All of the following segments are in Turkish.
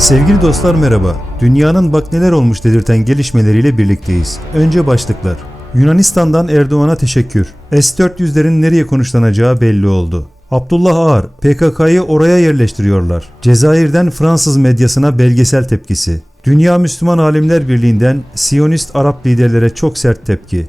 Sevgili dostlar merhaba. Dünyanın bak neler olmuş dedirten gelişmeleriyle birlikteyiz. Önce başlıklar. Yunanistan'dan Erdoğan'a teşekkür. S-400'lerin nereye konuşlanacağı belli oldu. Abdullah Ağar, PKK'yı oraya yerleştiriyorlar. Cezayir'den Fransız medyasına belgesel tepkisi. Dünya Müslüman Alimler Birliği'nden Siyonist Arap liderlere çok sert tepki.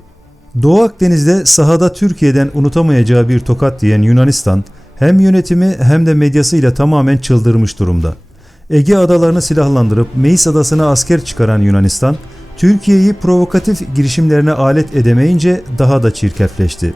Doğu Akdeniz'de sahada Türkiye'den unutamayacağı bir tokat diyen Yunanistan, hem yönetimi hem de medyasıyla tamamen çıldırmış durumda. Ege adalarını silahlandırıp Meis adasına asker çıkaran Yunanistan, Türkiye'yi provokatif girişimlerine alet edemeyince daha da çirkefleşti.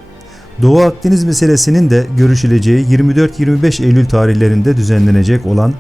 Doğu Akdeniz meselesinin de görüşüleceği 24-25 Eylül tarihlerinde düzenlenecek olan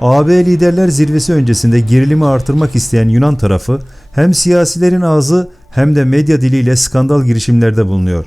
AB Liderler Zirvesi öncesinde gerilimi artırmak isteyen Yunan tarafı hem siyasilerin ağzı hem de medya diliyle skandal girişimlerde bulunuyor.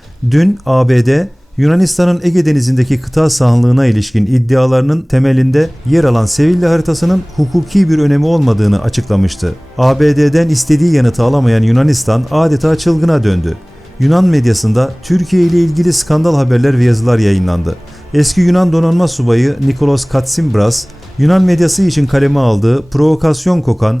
Dün ABD Yunanistan'ın Ege Denizi'ndeki kıta sahanlığına ilişkin iddialarının temelinde yer alan Sevilla haritasının hukuki bir önemi olmadığını açıklamıştı. ABD'den istediği yanıtı alamayan Yunanistan adeta çılgına döndü. Yunan medyasında Türkiye ile ilgili skandal haberler ve yazılar yayınlandı. Eski Yunan donanma subayı Nikolos Katsimbras, Yunan medyası için kaleme aldığı provokasyon kokan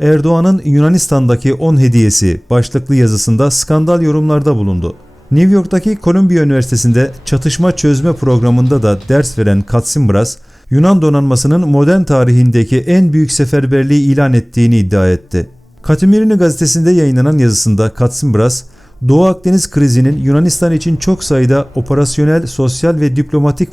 Erdoğan'ın Yunanistan'daki 10 hediyesi başlıklı yazısında skandal yorumlarda bulundu. New York'taki Columbia Üniversitesi'nde çatışma çözme programında da ders veren Katsimbras, Yunan donanmasının modern tarihindeki en büyük seferberliği ilan ettiğini iddia etti. Katimirini gazetesinde yayınlanan yazısında Katsimbras, Doğu Akdeniz krizinin Yunanistan için çok sayıda operasyonel, sosyal ve diplomatik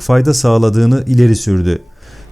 fayda sağladığını ileri sürdü.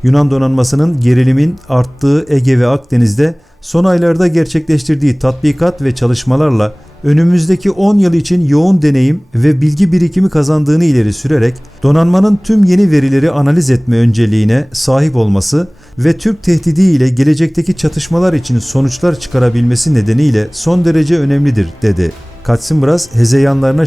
Yunan donanmasının gerilimin arttığı Ege ve Akdeniz'de son aylarda gerçekleştirdiği tatbikat ve çalışmalarla önümüzdeki 10 yıl için yoğun deneyim ve bilgi birikimi kazandığını ileri sürerek donanmanın tüm yeni verileri analiz etme önceliğine sahip olması ve Türk tehdidi ile gelecekteki çatışmalar için sonuçlar çıkarabilmesi nedeniyle son derece önemlidir dedi. Katsimbras hezeyanlarına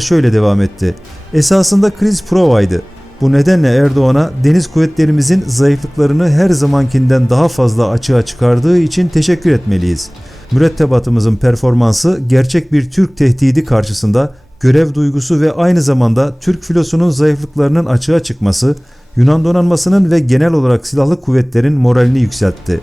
şöyle devam etti. Esasında kriz provaydı. Bu nedenle Erdoğan'a deniz kuvvetlerimizin zayıflıklarını her zamankinden daha fazla açığa çıkardığı için teşekkür etmeliyiz. Mürettebatımızın performansı gerçek bir Türk tehdidi karşısında görev duygusu ve aynı zamanda Türk filosunun zayıflıklarının açığa çıkması Yunan donanmasının ve genel olarak silahlı kuvvetlerin moralini yükseltti.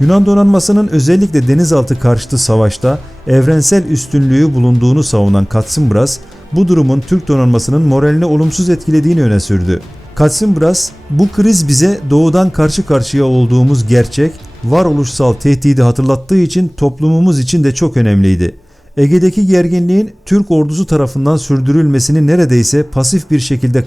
Yunan donanmasının özellikle denizaltı karşıtı savaşta evrensel üstünlüğü bulunduğunu savunan Katsimbras, bu durumun Türk donanmasının moralini olumsuz etkilediğini öne sürdü. Katsimbras, bu kriz bize doğudan karşı karşıya olduğumuz gerçek, varoluşsal tehdidi hatırlattığı için toplumumuz için de çok önemliydi. Ege'deki gerginliğin Türk ordusu tarafından sürdürülmesini neredeyse pasif bir şekilde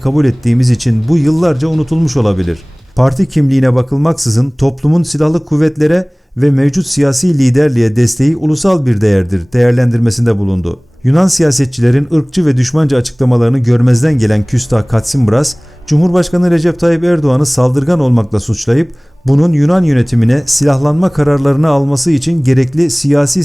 kabul ettiğimiz için bu yıllarca unutulmuş olabilir. Parti kimliğine bakılmaksızın toplumun silahlı kuvvetlere ve mevcut siyasi liderliğe desteği ulusal bir değerdir değerlendirmesinde bulundu. Yunan siyasetçilerin ırkçı ve düşmanca açıklamalarını görmezden gelen Küstah Katsimbras, Cumhurbaşkanı Recep Tayyip Erdoğan'ı saldırgan olmakla suçlayıp bunun Yunan yönetimine silahlanma kararlarını alması için gerekli siyasi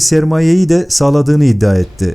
sermayeyi de sağladığını iddia etti.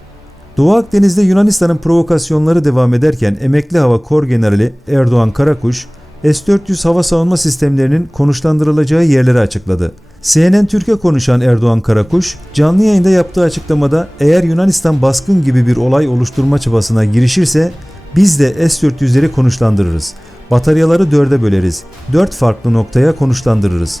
Doğu Akdeniz'de Yunanistan'ın provokasyonları devam ederken emekli hava kor generali Erdoğan Karakuş, S-400 hava savunma sistemlerinin konuşlandırılacağı yerleri açıkladı. CNN Türk'e konuşan Erdoğan Karakuş, canlı yayında yaptığı açıklamada eğer Yunanistan baskın gibi bir olay oluşturma çabasına girişirse biz de S-400'leri konuşlandırırız. Bataryaları dörde böleriz. Dört farklı noktaya konuşlandırırız.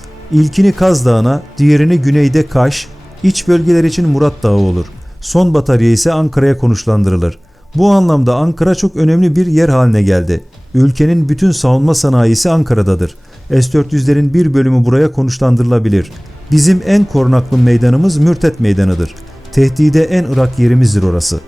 İlkini Kaz Dağı'na, diğerini güneyde Kaş, iç bölgeler için Murat Dağı olur. Son batarya ise Ankara'ya konuşlandırılır. Bu anlamda Ankara çok önemli bir yer haline geldi. Ülkenin bütün savunma sanayisi Ankara'dadır. S-400'lerin bir bölümü buraya konuşlandırılabilir. Bizim en korunaklı meydanımız Mürtet Meydanı'dır. Tehdide en ırak yerimizdir orası.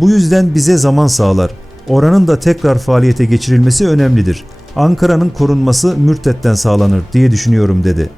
Bu yüzden bize zaman sağlar. Oranın da tekrar faaliyete geçirilmesi önemlidir. Ankara'nın korunması Mürtet'ten sağlanır diye düşünüyorum dedi.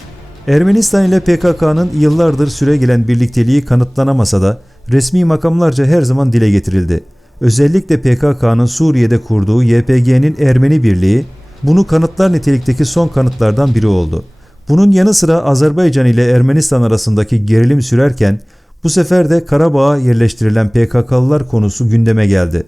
Ermenistan ile PKK'nın yıllardır süre gelen birlikteliği kanıtlanamasa da resmi makamlarca her zaman dile getirildi. Özellikle PKK'nın Suriye'de kurduğu YPG'nin Ermeni Birliği bunu kanıtlar nitelikteki son kanıtlardan biri oldu. Bunun yanı sıra Azerbaycan ile Ermenistan arasındaki gerilim sürerken bu sefer de Karabağ'a yerleştirilen PKK'lılar konusu gündeme geldi.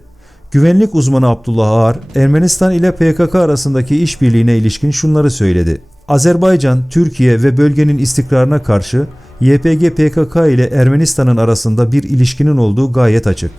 Güvenlik uzmanı Abdullah Ağar, Ermenistan ile PKK arasındaki işbirliğine ilişkin şunları söyledi. Azerbaycan, Türkiye ve bölgenin istikrarına karşı YPG PKK ile Ermenistan'ın arasında bir ilişkinin olduğu gayet açık.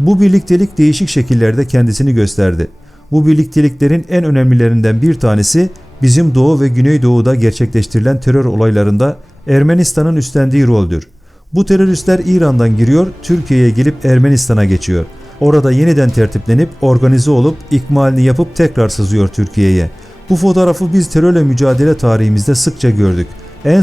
Bu birliktelik değişik şekillerde kendisini gösterdi. Bu birlikteliklerin en önemlilerinden bir tanesi bizim Doğu ve Güneydoğu'da gerçekleştirilen terör olaylarında Ermenistan'ın üstlendiği roldür. Bu teröristler İran'dan giriyor, Türkiye'ye gelip Ermenistan'a geçiyor. Orada yeniden tertiplenip organize olup ikmalini yapıp tekrar sızıyor Türkiye'ye. Bu fotoğrafı biz terörle mücadele tarihimizde sıkça gördük. En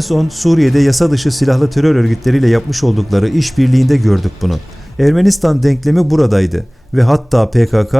son Suriye'de yasa dışı silahlı terör örgütleriyle yapmış oldukları işbirliğinde gördük bunu. Ermenistan denklemi buradaydı ve hatta PKK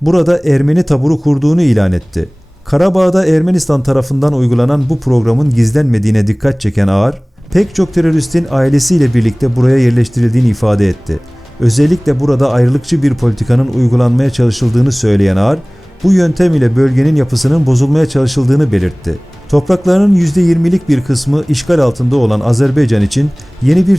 burada Ermeni taburu kurduğunu ilan etti. Karabağ'da Ermenistan tarafından uygulanan bu programın gizlenmediğine dikkat çeken Ağar, pek çok teröristin ailesiyle birlikte buraya yerleştirildiğini ifade etti. Özellikle burada ayrılıkçı bir politikanın uygulanmaya çalışıldığını söyleyen Ağar, bu yöntem ile bölgenin yapısının bozulmaya çalışıldığını belirtti. Topraklarının %20'lik bir kısmı işgal altında olan Azerbaycan için yeni bir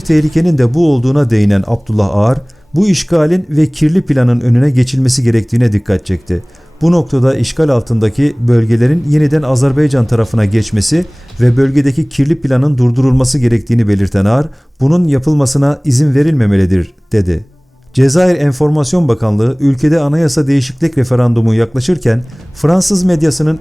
tehlikenin de bu olduğuna değinen Abdullah Ağar, bu işgalin ve kirli planın önüne geçilmesi gerektiğine dikkat çekti. Bu noktada işgal altındaki bölgelerin yeniden Azerbaycan tarafına geçmesi ve bölgedeki kirli planın durdurulması gerektiğini belirten Ağar, bunun yapılmasına izin verilmemelidir, dedi. Cezayir Enformasyon Bakanlığı ülkede anayasa değişiklik referandumu yaklaşırken Fransız medyasının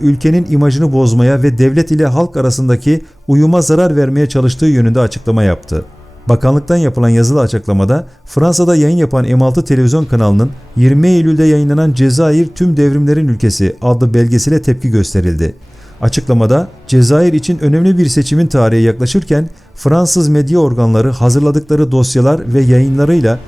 ülkenin imajını bozmaya ve devlet ile halk arasındaki uyuma zarar vermeye çalıştığı yönünde açıklama yaptı. Bakanlıktan yapılan yazılı açıklamada Fransa'da yayın yapan M6 televizyon kanalının 20 Eylül'de yayınlanan Cezayir Tüm Devrimlerin Ülkesi adlı belgesele tepki gösterildi. Açıklamada Cezayir için önemli bir seçimin tarihi yaklaşırken Fransız medya organları hazırladıkları dosyalar ve yayınlarıyla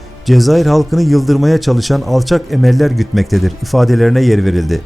Cezayir halkını yıldırmaya çalışan alçak emeller gütmektedir ifadelerine yer verildi.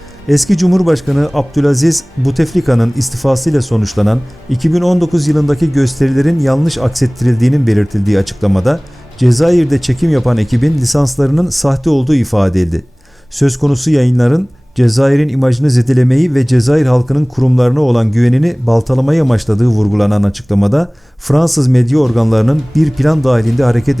Eski Cumhurbaşkanı Abdülaziz Buteflika'nın istifasıyla sonuçlanan 2019 yılındaki gösterilerin yanlış aksettirildiğinin belirtildiği açıklamada Cezayir'de çekim yapan ekibin lisanslarının sahte olduğu ifade edildi. Söz konusu yayınların Cezayir'in imajını zedelemeyi ve Cezayir halkının kurumlarına olan güvenini baltalamayı amaçladığı vurgulanan açıklamada Fransız medya organlarının bir plan dahilinde hareket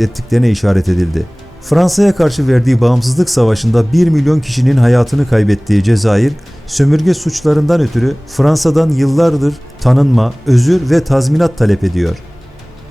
ettiklerine işaret edildi. Fransa'ya karşı verdiği bağımsızlık savaşında 1 milyon kişinin hayatını kaybettiği Cezayir, sömürge suçlarından ötürü Fransa'dan yıllardır tanınma, özür ve tazminat talep ediyor.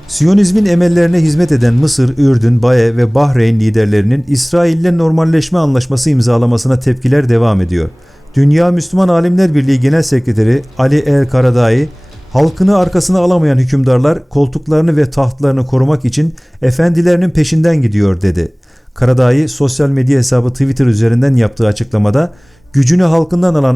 Siyonizmin emellerine hizmet eden Mısır, Ürdün, Baye ve Bahreyn liderlerinin İsrail'le normalleşme anlaşması imzalamasına tepkiler devam ediyor. Dünya Müslüman Alimler Birliği Genel Sekreteri Ali El Karadai, halkını arkasına alamayan hükümdarlar koltuklarını ve tahtlarını korumak için efendilerinin peşinden gidiyor dedi. Karadai sosyal medya hesabı Twitter üzerinden yaptığı açıklamada gücünü halkından alan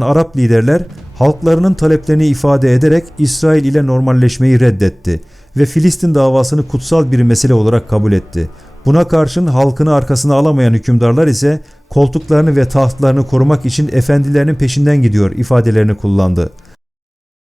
Arap liderler halklarının taleplerini ifade ederek İsrail ile normalleşmeyi reddetti ve Filistin davasını kutsal bir mesele olarak kabul etti. Buna karşın halkını arkasına alamayan hükümdarlar ise koltuklarını ve tahtlarını korumak için efendilerinin peşinden gidiyor ifadelerini kullandı.